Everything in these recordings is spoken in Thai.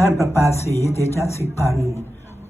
ท่านประปาสีเตชะสิพันธ์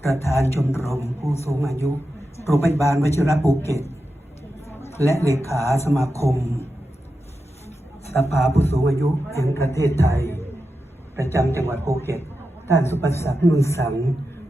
ประธานชมรมผู้สูงอายุโรงพยาบาลวชิระภูเก็ต และเลขาสมาคม สภาผู้สูงอายุแห่งประเทศไทย ประจำจังหวัดภูเก็ต ท่านสุประศักดิ์นุนสัง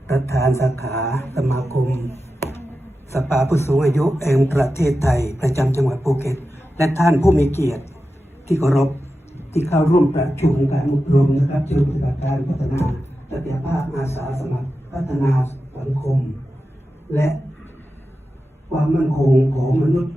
ประธานสาขาสมาคม สภาผู้สูงอายุแห่งประเทศไทย ประจำจังหวัดภูเก็ต และท่านผู้มีเกียรติที่เคารพ ที่เข้าร่วมประชุมการอบรมนะครับเชิงปฏิบัติการพัฒนาศักยภาพอาสาสมัครพัฒนาสังคม และความมั่นคงของมนุษย์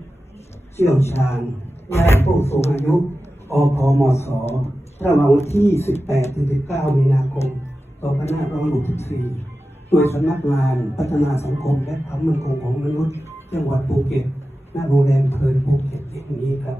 เชี่ยวชาญ และผู้สูงอายุอพมสระหว่างวันที่ 18 ถึง 19 มีนาคม 2564 โดยสำนักงานพัฒนาสังคมและความมั่นคงของมนุษย์จังหวัดภูเก็ตณโรงแรมเพลินภูเก็ตแห่งนี้ครับ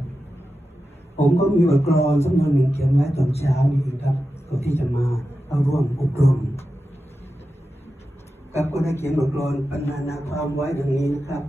ผมก็มีบทกลอนสำนวนหนึ่งเขียนไว้ตอนเช้านี้เองครับก่อนที่จะมาเข้าร่วมอบรมครับก็ได้เขียนบทกลอนบรรณานาความไว้อย่างนี้นะครับ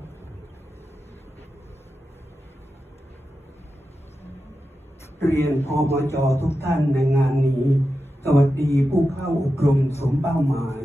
เรียนพมจทุกท่านในงานนี้ สวัสดีผู้เข้าอบรมสมเป้าหมาย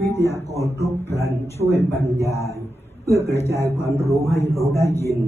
วิทยากรครบครันช่วยบรรยาย เพื่อกระจายความรู้ให้เราได้ยิน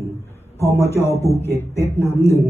พมจภูเก็ตเป็ดน้ำหนึ่ง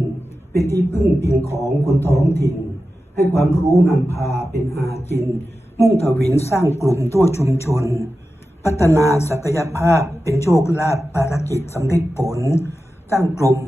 เป็นที่พึ่งพิงของคนท้องถิ่น ให้ความรู้นำพาเป็นอากิน มุ่งถวินสร้างกลุ่มทั่วชุมชน พัฒนาศักยภาพเป็นโชคลาภภารกิจสำเร็จผล ตั้งกลุ่ม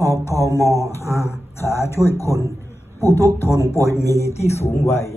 อพมอาสาช่วยคน ผู้ทุกข์ทนป่วยมีที่สูงวัย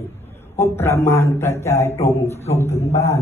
งบประมาณกระจายตรงลงถึงบ้าน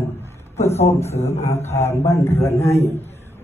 เพื่อซ่อมเสริมอาคารบ้านเรือนให้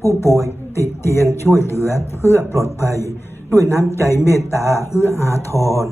ผู้ป่วยติดเตียงช่วยเหลือเพื่อปลอดภัย ด้วยน้ำใจเมตตาเอื้ออาทร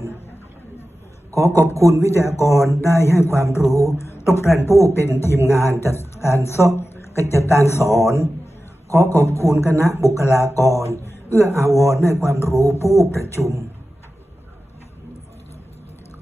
ขอขอบคุณวิทยากรได้ให้ความรู้ทุกท่านผู้เป็นทีมงานจัดการสอบจัดการสอน ขอขอบคุณคณะบุคลากร เอื้ออาวรให้ความรู้ผู้ประชุม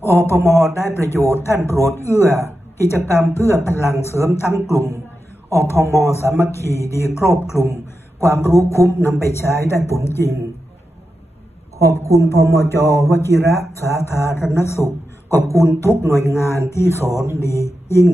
อพมได้ประโยชน์ท่านโปรดเอื้อ กิจกรรมเพื่อพลังเสริมทั้งกลุ่มอพมสามัคคีดีครอบคลุม ความรู้คุ้มนำไปใช้ได้ผลจริง ขอบคุณพมจวชิระสาธารณสุข ขอบคุณทุกหน่วยงานที่สอนดียิ่ง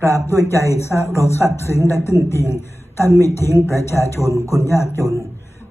กราบด้วยใจซะเราสัตย์ซึ้งได้ตึ้งติงท่านไม่ทิ้งประชาชนคนยากจน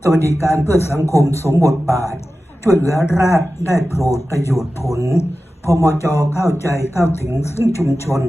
สวัสดิการเพื่อสังคมสมบทบาท ช่วยเหลือราษฎรได้โปรดประโยชน์ผลพมจเข้าใจเข้าถึงซึ่งชุมชน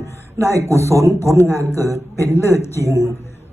ได้กุศลผลงานเกิดเป็นเลิศจริง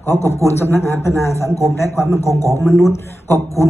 ขอขอบคุณสำนักงานพัฒนาสังคมและความมั่นคงของมนุษย์ขอบคุณ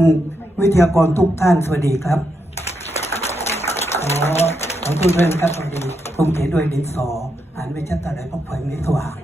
วิทยากรทุกท่านสวัสดีครับ ขอขอโทษด้วยนะครับพอดีผมเขียนด้วยดินสออ่านไม่ชัดแต่ไหนเพราะไฟไม่สว่าง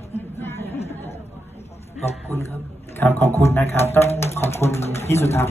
ขอบคุณครับ ครับขอบคุณนะครับ ต้องขอบคุณพี่สุธรรม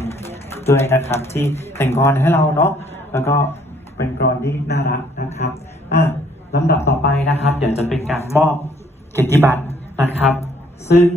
ด้วยนะครับ ที่แต่งกรให้เราเนาะแล้วก็เป็นกรที่น่ารักนะครับอะลำดับต่อไปนะครับ เดี๋ยวจะเป็นการมอบเกียรติบัตรนะครับ ซึ่ง